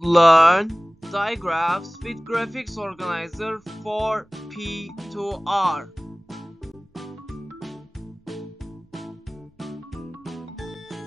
Learn digraphs with Graphics Organizer for P to R.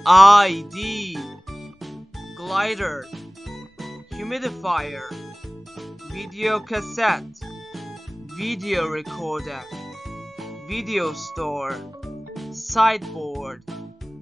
ID Glider. Humidifier. Video cassette. Video recorder. Video store. Sideboard.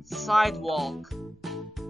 Sidewalk.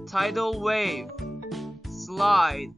Tidal wave Slide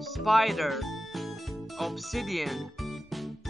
Spider Obsidian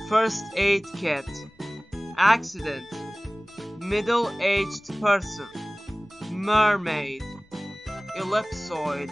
First aid kit Accident Middle-aged person mermaid, ellipsoid,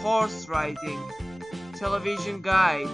horse riding, television guide,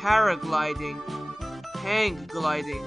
paragliding, hang gliding.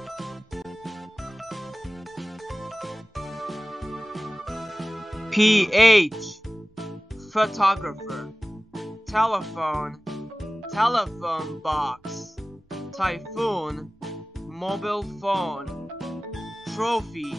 PH photographer, telephone, telephone box, typhoon, mobile phone, trophy,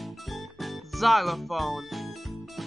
xylophone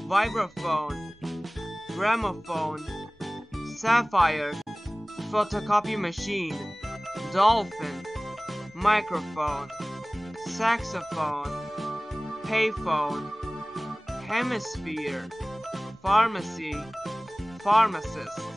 vibraphone, gramophone, sapphire, photocopy machine, dolphin, microphone, saxophone, payphone, hemisphere, pharmacy, pharmacist,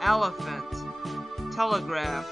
elephant, telegraph,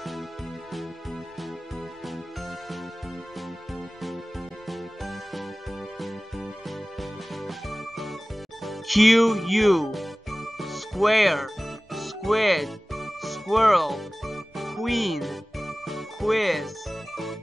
Q U square squid squirrel queen quiz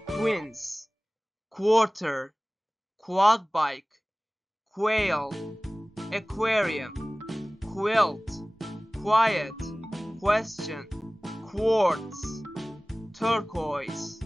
quince quarter quad bike quail aquarium quilt quiet question. Quartz. Turquoise.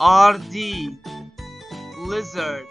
RD Lizard.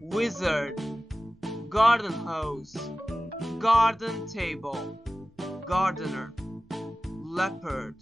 Wizard. Garden hose. Garden table. Gardener. Leopard.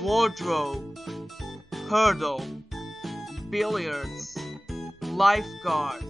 Wardrobe. Hurdle Billiards Lifeguard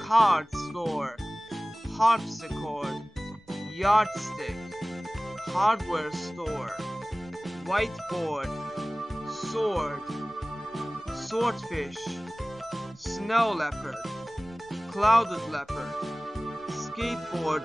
Card store Harpsichord Yardstick Hardware store Whiteboard Sword swordfish, snow leopard, clouded leopard, skateboard,